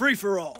Free for all.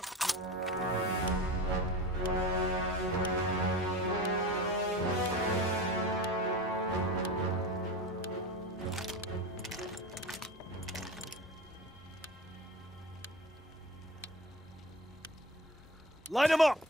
Line them up!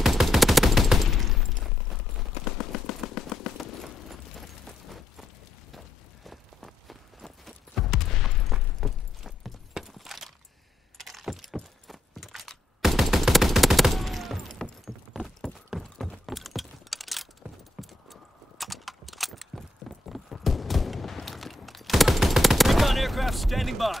Recon aircraft standing by.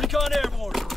Recon airborne.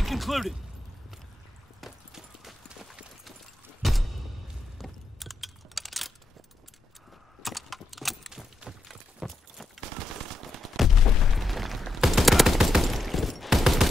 Recon concluded.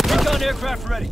Recon aircraft ready.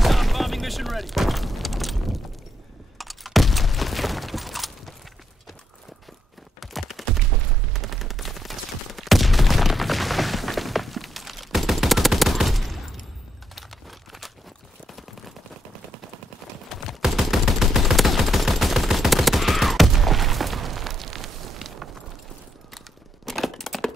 Stop bombing mission ready.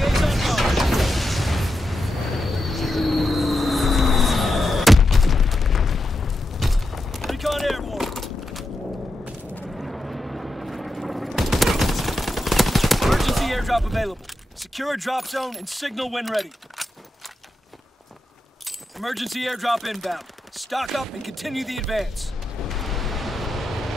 Liaison bomb. Recon airborne. Emergency airdrop available. Secure a drop zone and signal when ready. Emergency airdrop inbound. Stock up and continue the advance.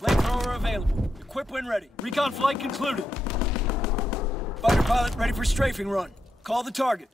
Flamethrower available. Equip when ready. Recon flight concluded. Fighter pilot ready for strafing run. Call the target.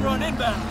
Run inbound.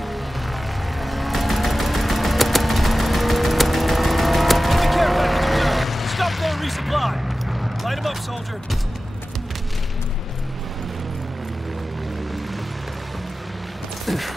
Put the care package down. Stop there, resupply. Light him up, soldier.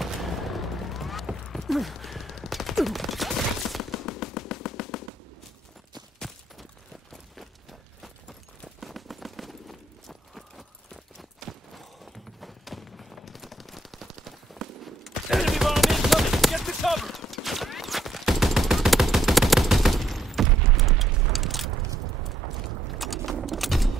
Enemy